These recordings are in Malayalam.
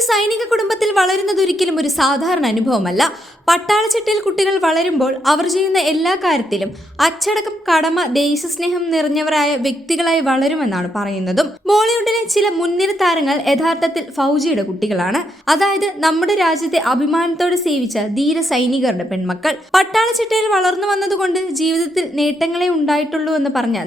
ഒരു സൈനിക കുടുംബത്തിൽ വളരുന്നത് ഒരിക്കലും ഒരു സാധാരണ അനുഭവമല്ല. പട്ടാളച്ചിട്ടയിൽ കുട്ടികൾ വളരുമ്പോൾ അവർ ചെയ്യുന്ന എല്ലാ കാര്യത്തിലും അച്ചടക്കം കടമ ദേശസ്നേഹം നിറഞ്ഞവരായ വ്യക്തികളായി വളരുമെന്നാണ് പറയുന്നതും. ബോളിവുഡിലെ ചില മുൻനിര താരങ്ങൾ യഥാർത്ഥത്തിൽ ഫൗജിയുടെ കുട്ടികളാണ്. അതായത് നമ്മുടെ രാജ്യത്തെ അഭിമാനത്തോടെ സേവിച്ച ധീര സൈനികരുടെ പെൺമക്കൾ. പട്ടാളച്ചിട്ടയിൽ വളർന്നു വന്നതുകൊണ്ട് ജീവിതത്തിൽ നേട്ടങ്ങളെ ഉണ്ടായിട്ടുള്ളൂ എന്ന് പറഞ്ഞ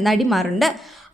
നടിമാരുണ്ട്.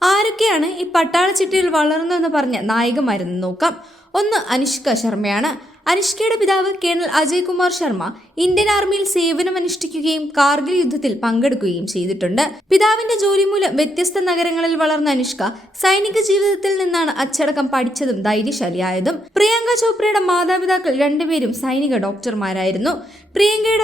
ആരൊക്കെയാണ് ഈ പട്ടാളച്ചിട്ടയിൽ വളർന്നു എന്ന് പറഞ്ഞ നായികമാരെന്ന് നോക്കാം. ഒന്ന് അനുഷ്ക ശർമ്മയാണ്. അനുഷ്കയുടെ പിതാവ് കേണൽ അജയ് കുമാർ ശർമ്മ ഇന്ത്യൻ ആർമിയിൽ സേവനമനുഷ്ഠിക്കുകയും കാർഗിൽ യുദ്ധത്തിൽ പങ്കെടുക്കുകയും ചെയ്തിട്ടുണ്ട്. പിതാവിന്റെ ജോലി മൂലം വ്യത്യസ്ത നഗരങ്ങളിൽ വളർന്ന അനുഷ്ക സൈനിക ജീവിതത്തിൽ നിന്നാണ് അച്ചടക്കം പഠിച്ചതും ധൈര്യശാലിയായതും. പ്രിയങ്ക ചോപ്രയുടെ മാതാപിതാക്കൾ രണ്ടുപേരും സൈനിക ഡോക്ടർമാരായിരുന്നു. പ്രിയങ്കയുടെ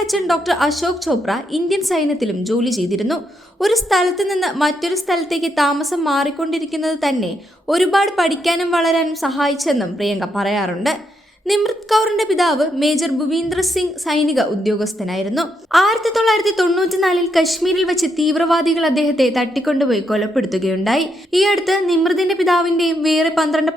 അച്ഛൻ ഡോക്ടർ അശോക് ചോപ്ര ഇന്ത്യൻ സൈന്യത്തിലും ജോലി ചെയ്തിരുന്നു. ഒരു സ്ഥലത്ത് നിന്ന് മറ്റൊരു സ്ഥലത്തേക്ക് താമസം മാറിക്കൊണ്ടിരിക്കുന്നത് തന്നെ ഒരുപാട് പഠിക്കാനും വളരാനും സഹായിച്ചെന്നും പ്രിയങ്ക പറയാറുണ്ട്. നിമൃത് കൗറിന്റെ പിതാവ് മേജർ ഭുവീന്ദ്ര സിംഗ് സൈനിക ഉദ്യോഗസ്ഥനായിരുന്നു. ആയിരത്തി തൊള്ളായിരത്തി തൊണ്ണൂറ്റിനാലിൽ കശ്മീരിൽ വെച്ച് തീവ്രവാദികൾ അദ്ദേഹത്തെ തട്ടിക്കൊണ്ടുപോയി കൊലപ്പെടുത്തുകയുണ്ടായി. ഈ അടുത്ത് നിമൃതിന്റെ പിതാവിന്റെയും വേറെ പന്ത്രണ്ട്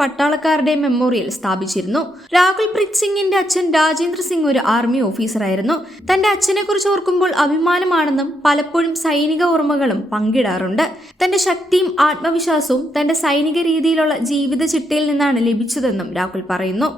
പട്ടാളക്കാരുടെയും മെമ്മോറിയൽ സ്ഥാപിച്ചിരുന്നു. രാഹുൽ പ്രീത് സിംഗിന്റെ അച്ഛൻ രാജേന്ദ്ര സിംഗ് ഒരു ആർമി ഓഫീസറായിരുന്നു. തന്റെ അച്ഛനെ കുറിച്ച് ഓർക്കുമ്പോൾ അഭിമാനമാണെന്നും പലപ്പോഴും സൈനിക ഓർമ്മകളും പങ്കിടാറുണ്ട്. തന്റെ ശക്തിയും ആത്മവിശ്വാസവും തന്റെ സൈനിക രീതിയിലുള്ള ജീവിത ചിട്ടയിൽ നിന്നാണ് ലഭിച്ചതെന്നും രാഹുൽ പറയുന്നു.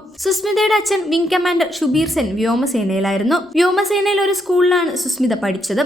സുസ്മിതയുടെ അച്ഛൻ വിംഗ് കമാൻഡർ ഷുബീർ സെൻ വ്യോമസേനയിലായിരുന്നു. വ്യോമസേനയിൽ ഒരു സ്കൂളിലാണ് സുസ്മിത പഠിച്ചത്.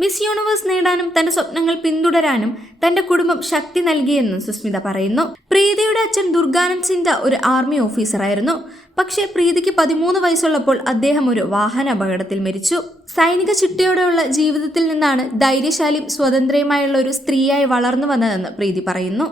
മിസ് യൂണിവേഴ്സ് നേടാനും തന്റെ സ്വപ്നങ്ങൾ പിന്തുടരാനും തന്റെ കുടുംബം ശക്തി നൽകിയെന്നും സുസ്മിത പറയുന്നു. പ്രീതിയുടെ അച്ഛൻ ദുർഗാനന്ദ് സിൻഡ ഒരു ആർമി ഓഫീസറായിരുന്നു. പക്ഷേ പ്രീതിക്ക് പതിമൂന്ന് വയസ്സുള്ളപ്പോൾ അദ്ദേഹം ഒരു വാഹന അപകടത്തിൽ മരിച്ചു. സൈനിക ചിട്ടയോടെയുള്ള ജീവിതത്തിൽ നിന്നാണ് ധൈര്യശാലിയും സ്വതന്ത്രയുമായുള്ള ഒരു സ്ത്രീയായി വളർന്നു വന്നതെന്ന് പ്രീതി പറയുന്നു.